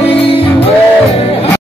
away.